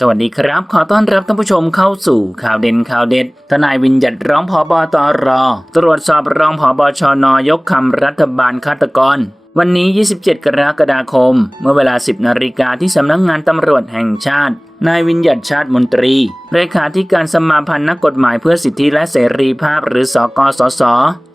สวัสดีครับ ขอต้อนรับท่านผู้ชมเข้าสู่ข่าวเด่นข่าวเด็ด ทนายวินยัดร้องผอบอตรตรวจสอบรองผอบชนยกคำรัฐบาลฆาตกร วันนี้ 27 กรกฎาคม เมื่อเวลา 10 นาฬิกาที่สำนักงานตำรวจแห่งชาติ นายวินยัดชาติมนตรี เลขาธิการสมาพันธ์นักกฎหมายเพื่อสิทธิและเสรีภาพหรือสกสส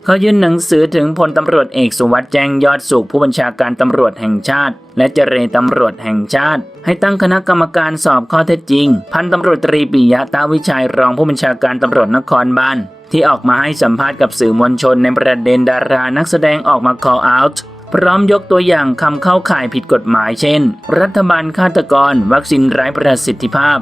เขายื่นหนังสือถึงพลตำรวจเอกสุวัสด์แจ้งยอดสุขผู้บัญชาการตำรวจแห่งชาติ และเจรตำรวจแห่งชาติ ให้ตั้งคณะกรรมการสอบข้อเท็จจริง พันตำรวจตรีปิยะตาวิชัยรองผู้บัญชาการตำรวจนครบาลที่ออกมาให้สัมภาษณ์กับสื่อมวลชนในประเด็นดารานักแสดงออกมา call out พร้อมยกตัวอย่างคำเข้าข่ายผิดกฎหมายเช่น รัฐบาลฆาตกร วัคซีนไร้ประสิทธิภาพ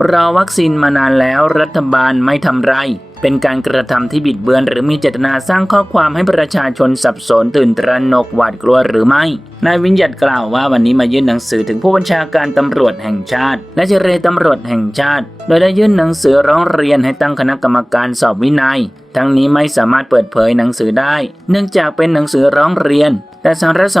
รอวัคซีนมานานแล้วรัฐบาลไม่ทำไร เป็นการกระทำที่บิดเบือน หรือมีเจตนาสร้างข้อความให้ประชาชนสับสนตื่นตระหนกหวาดกลัวหรือไม่นายวิญญัตกล่าวว่าวันนี้มายื่นหนังสือถึงผู้บัญชาการตำรวจแห่งชาติ และเจรตำรวจแห่งชาติ โดยได้ยื่นหนังสือร้องเรียนให้ตั้งคณะกรรมการสอบวินัย ทั้งนี้ไม่สามารถเปิดเผยหนังสือได้ เนื่องจากเป็นหนังสือร้องเรียน แต่สาระส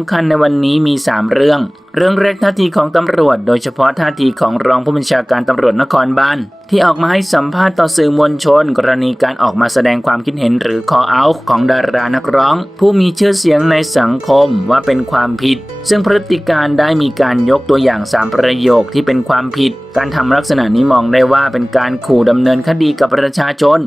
ำคัญในวันนี้มี 3 เรื่องเรื่องแรกท่าทีของตำรวจ โดยเฉพาะท่าทีของรองผู้บัญชาการตำรวจนครบาลที่ออกมาให้สัมภาษณ์ต่อสื่อมวลชน กรณีการออกมาแสดงความคิดเห็นหรือ call out ของดารานักร้อง ผู้มีชื่อเสียงในสังคมว่าเป็นความผิด ซึ่งพฤติการได้มีการยกตัวอย่างสามประโยคที่เป็นความผิด การทำลักษณะนี้มองได้ว่าเป็นการขู่ดำเนินคดีกับประชาชน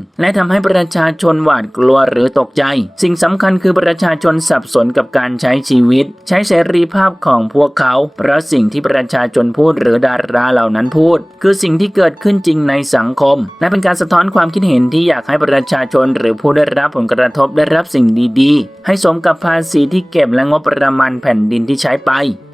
และทำให้ประชาชนหวาดกลัวหรือตกใจ สิ่งสำคัญคือประชาชนสับสนกับการใช้ชีวิต ใช้เสรีภาพของพวกเขาเพราะสิ่งที่ประชาชนพูดหรือดาราเหล่านั้นพูด คือสิ่งที่เกิดขึ้นจริงในสังคม และเป็นการสะท้อนความคิดเห็นที่อยากให้ประชาชนหรือผู้ได้รับผลกระทบได้รับสิ่งดีๆ ให้สมกับภาษีที่เก็บและงบประมาณแผ่นดินที่ใช้ไป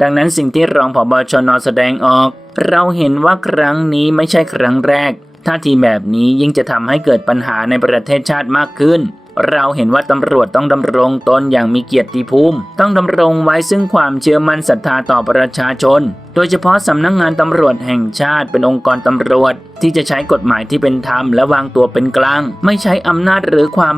ดังนั้นสิ่งที่รองผบชนแสดงออก เราเห็นว่าครั้งนี้ไม่ใช่ครั้งแรกท่าทีแบบนี้ยิ่งจะทำให้เกิดปัญหาในประเทศชาติมากขึ้น เราเห็นว่าตำรวจต้องดำรงตนอย่างมีเกียรติภูมิ ต้องดำรงไว้ซึ่งความเชื่อมั่นศรัทธาต่อประชาชนโดยเฉพาะสำนักงงานตำรวจแห่งชาติเป็นองค์กรตำรวจ ที่จะใช้กฎหมายที่เป็นธรรมและวางตัวเป็นกลาง ไม่ใช้อำนาจหรือความ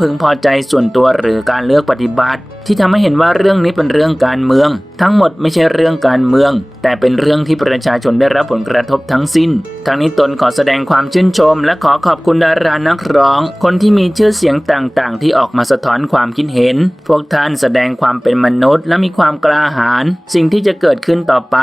พึงพอใจส่วนตัวหรือการเลือกปฏิบัติ ที่ทำให้เห็นว่าเรื่องนี้เป็นเรื่องการเมือง ทั้งหมดไม่ใช่เรื่องการเมือง แต่เป็นเรื่องที่ประชาชนได้รับผลกระทบทั้งสิ้นทางนี้ตนขอแสดงความชื่นชม และขอขอบคุณดารานักร้อง คนที่มีชื่อเสียงต่างๆ ที่ออกมาสะท้อนความคิดเห็น พวกท่านแสดงความเป็นมนุษย์ และมีความกล้าหาญสิ่งที่จะเกิดขึ้นต่อไป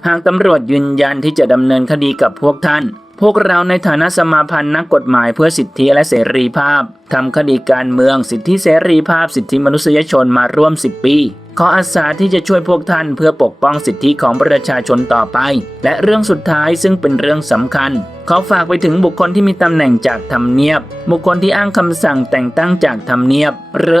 หากตำรวจยืนยันที่จะดำเนินคดีกับพวกท่าน พวกเราในฐานะสมาพันธ์นักกฎหมายเพื่อสิทธิและเสรีภาพทำคดีการเมืองสิทธิเสรีภาพสิทธิมนุษยชนมาร่วม 10 ปีขออาสาที่จะช่วยพวกท่านเพื่อปกป้องสิทธิของประชาชนต่อไป และเรื่องสุดท้ายซึ่งเป็นเรื่องสำคัญ ขอฝากไปถึงบุคคลที่มีตำแหน่งจากทำเนียบ บุคคลที่อ้างคำสั่งแต่งตั้งจากทำเนียบ หรือ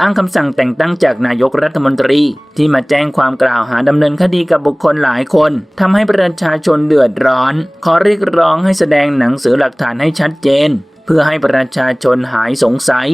อ้างคำสั่งแต่งตั้งจากนายกรัฐมนตรี ที่มาแจ้งความกล่าวหาดำเนินคดีกับบุคคลหลายคนทำให้ประชาชนเดือดร้อน ขอเรียกร้องให้แสดงงหนังสือหลักฐานให้ชัดเจน เพื่อให้ประชาชนหายสงสัย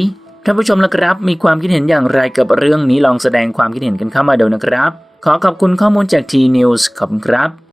ท่านผู้ชมละครับ มีความคิดเห็นอย่างไรกับเรื่องนี้ลองแสดงความคิดเห็นกันเข้ามาดูนะครับ ขอขอบคุณข้อมูลจากทีนิวส์ขอบคุณครับ